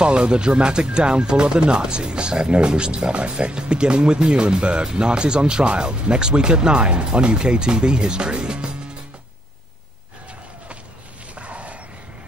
Follow the dramatic downfall of the Nazis. I have no illusions about my fate. Beginning with Nuremberg, Nazis on Trial, next week at 9 on UK TV History.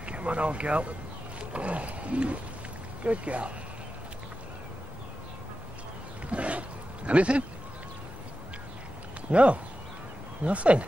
Come on, old girl. Good girl. Anything? No, nothing.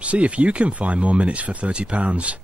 See if you can find more minutes for £30.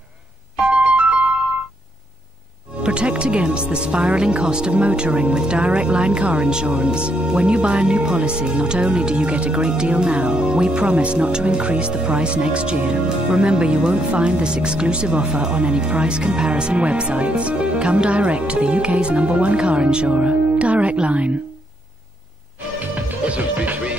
Protect against the spiralling cost of motoring with Direct Line car insurance. When you buy a new policy, not only do you get a great deal now, we promise not to increase the price next year. Remember, you won't find this exclusive offer on any price comparison websites. Come direct to the UK's number one car insurer, Direct Line.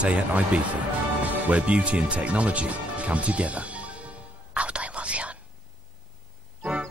The at Ibiza, where beauty and technology come together.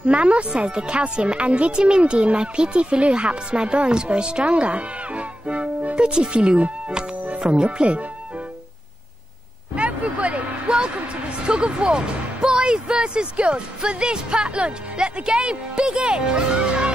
Mama says the calcium and vitamin D in my Petit Filou helps my bones grow stronger. Petit Filou, from Yoplait. Everybody, welcome to this tug of war. Boys versus girls for this packed lunch. Let the game begin.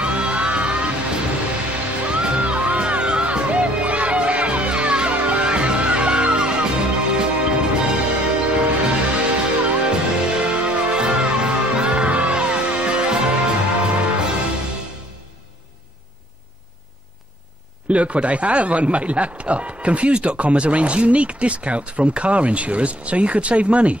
Look what I have on my laptop. Confused.com has arranged unique discounts from car insurers so you could save money.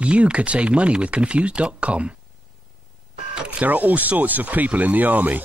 You could save money with Confused.com. There are all sorts of people in the army.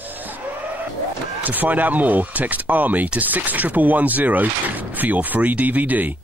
To find out more, text ARMY to 61110 for your free DVD.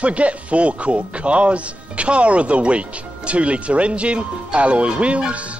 Forget forecourt cars. Car of the week. Two litre engine, alloy wheels.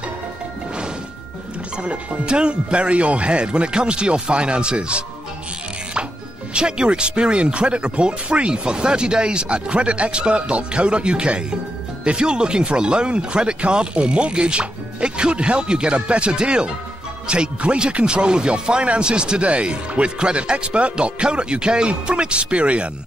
Have a look for you. Don't bury your head when it comes to your finances. Check your Experian credit report free for 30 days at creditexpert.co.uk. If you're looking for a loan, credit card, or mortgage, it could help you get a better deal. Take greater control of your finances today with creditexpert.co.uk from Experian.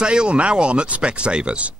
Sale now on at Specsavers.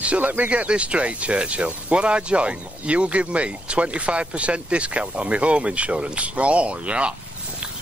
So let me get this straight, Churchill. When I join, you will give me 25% discount on my home insurance. Oh, yeah.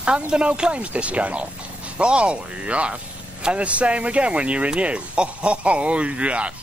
And the no claims discount. Oh, yes. And the same again when you renew. Oh, yes.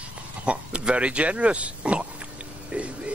Very generous.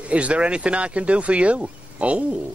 Is there anything I can do for you? Oh.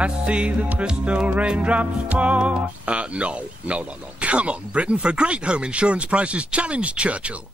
I see the crystal raindrops fall. Uh, no, no, no, no. Come on, Britain, for great home insurance prices, challenge Churchill.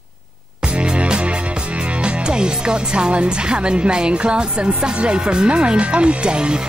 Dave's Got Talent, Hammond, May and Clarkson, Saturday from 9 on Dave.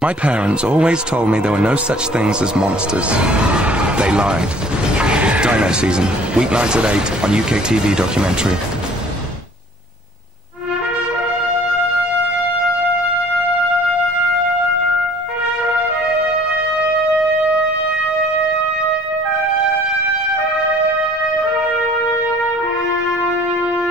My parents always told me there were no such things as monsters. They lied. Dino Season, weeknights at 8 on UK TV documentary.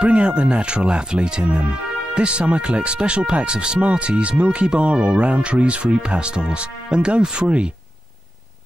Bring out the natural athlete in them. This summer collect special packs of Smarties, Milky Bar or Rowntree's fruit pastilles and go free.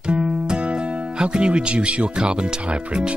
How can you reduce your carbon tyre print?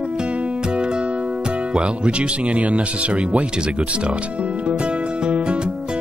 Well, reducing any unnecessary weight is a good start.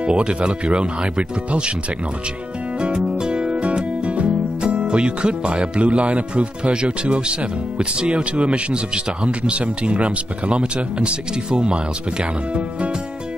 Or develop your own hybrid propulsion technology. Or you could buy a Blue Lion approved Peugeot 207 with CO2 emissions of just 117 grams per kilometre and 64 miles per gallon.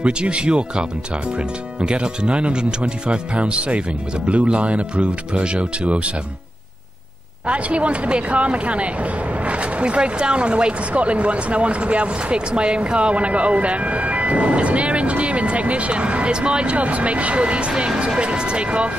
Reduce your carbon tyre print and get up to £925 saving with a Blue Lion approved Peugeot 207. I actually wanted to be a car mechanic. We broke down on the way to Scotland once and I wanted to be able to fix my own car when I got older. As an air engineering technician, it's my job to make sure these things are ready to take off.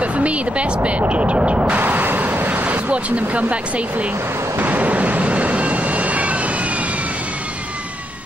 But for me, the best bit is watching them come back safely.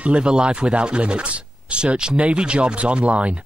Live a life without limits. Search Navy jobs online.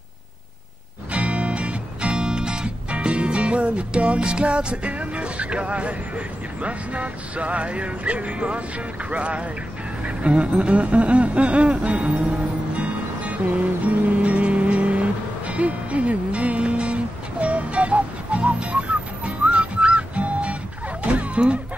Even when the darkest clouds are in the sky, you must not sigh, you mustn't cry.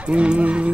A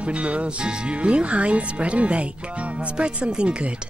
happiness is you. New Heinz Spread and Bake. Spread something good.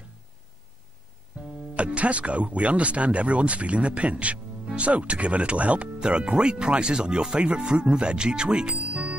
At Tesco, we understand everyone's feeling the pinch. So, to give a little help, there are great prices on your favourite fruit and veg each week.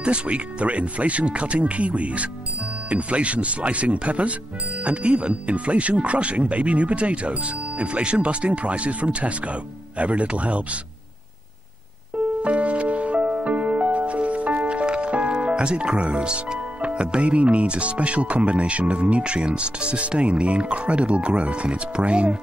This week, there are inflation cutting kiwis, inflation slicing peppers, and even inflation crushing baby new potatoes. Inflation busting prices from Tesco. Every little helps. As it grows, a baby needs a special combination of nutrients to sustain the incredible growth in its brain,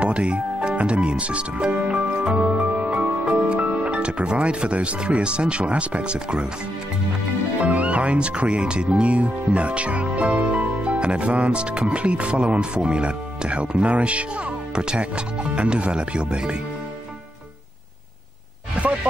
body, and immune system. To provide for those three essential aspects of growth, Heinz created new Nurture, an advanced, complete follow-on formula to help nourish, protect, and develop your baby.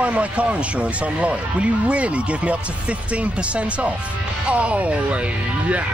If I buy my car insurance online, will you really give me up to 15% off? Oh, yeah.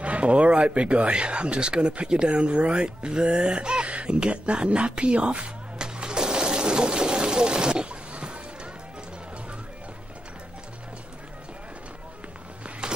Oh. All right, big guy. I'm just going to put you down right there and get that nappy off.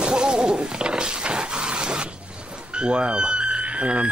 Whoa. Wow. Um.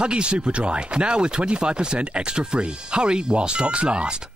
Huggy Super Dry, now with 25% extra free. Hurry while stocks last.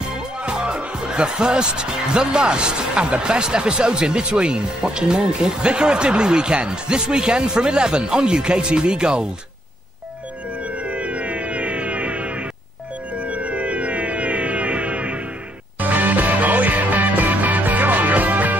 The first, the last, and the best episodes in between. Watching now, kid. Vicar of Dibley Weekend, this weekend from 11 on UK TV Gold.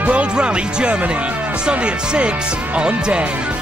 World Rally Germany, Sunday at 6 on Dave.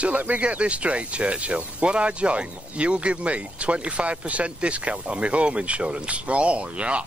So let me get this straight, Churchill. When I join, you will give me 25% discount on my home insurance. Oh, yeah.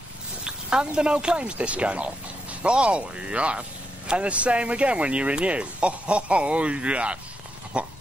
And the no claims discount. Oh, yes. And the same again when you renew. Oh, yes.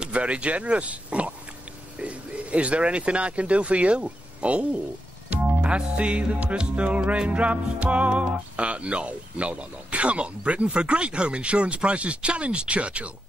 Very generous. Is there anything I can do for you? Oh. I see the crystal raindrops fall. Uh, no, no, no, no. Come on, Britain, for great home insurance prices, challenge Churchill.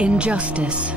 Injustice.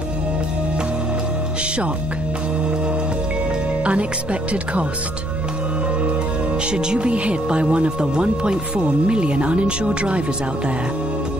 Shock. Unexpected cost. Should you be hit by one of the 1.4 million uninsured drivers out there?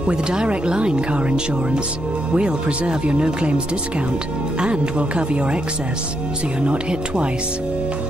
With Direct Line car insurance, we'll preserve your no claims discount and we'll cover your excess so you're not hit twice.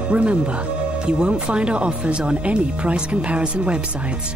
Remember, you won't find our offers on any price comparison websites.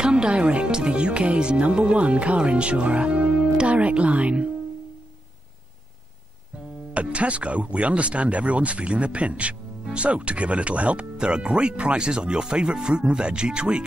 Come direct to the UK's number one car insurer, Direct Line. At Tesco, we understand everyone's feeling the pinch. So, to give a little help, there are great prices on your favourite fruit and veg each week.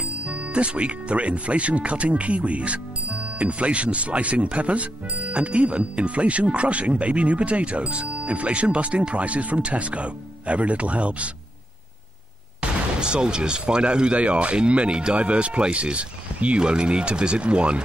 This week, there are inflation cutting kiwis, inflation slicing peppers, and even inflation crushing baby new potatoes. Inflation busting prices from Tesco. Every little helps. Soldiers find out who they are in many diverse places. You only need to visit one.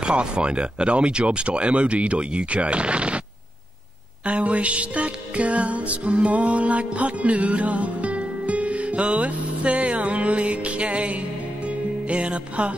Pathfinder at armyjobs.mod.uk. I wish that girls were more like pot noodle. Oh, if they only came in a pot.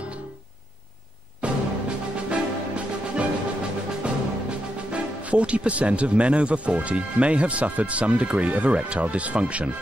40% of men over 40 may have suffered some degree of erectile dysfunction.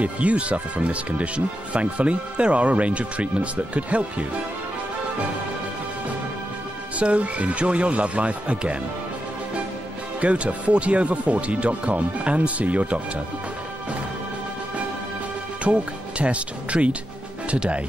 If you suffer from this condition, thankfully, there are a range of treatments that could help you. So, enjoy your love life again. Go to 40over40.com and see your doctor. Talk, test, treat today.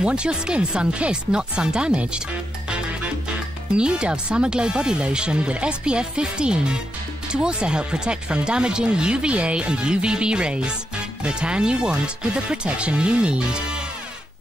Want your skin sun-kissed, not sun-damaged? New Dove Summer Glow Body Lotion with SPF 15 to also help protect from damaging UVA and UVB rays. The tan you want with the protection you need.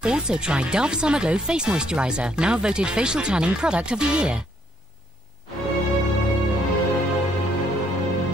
Also try Dove Summer Glow Face Moisturizer, now voted Facial Tanning Product of the Year.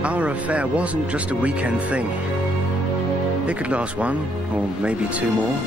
Our affair wasn't just a weekend thing. It could last one, or maybe two more.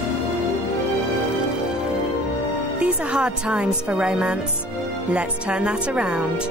These are hard times for romance. Let's turn that around.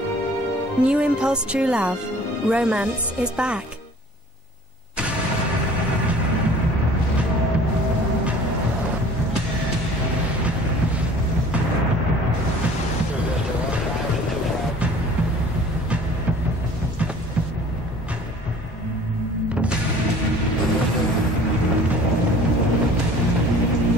New Impulse True Love. Romance is back.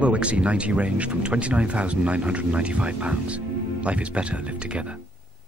Volvo XC90 range from £29,995. Life is better lived together.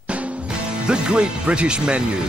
The Great British Menu.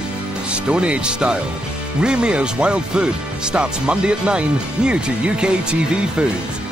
Stone Age style. Ray Wild Food starts Monday at 9, new to UK TV Foods.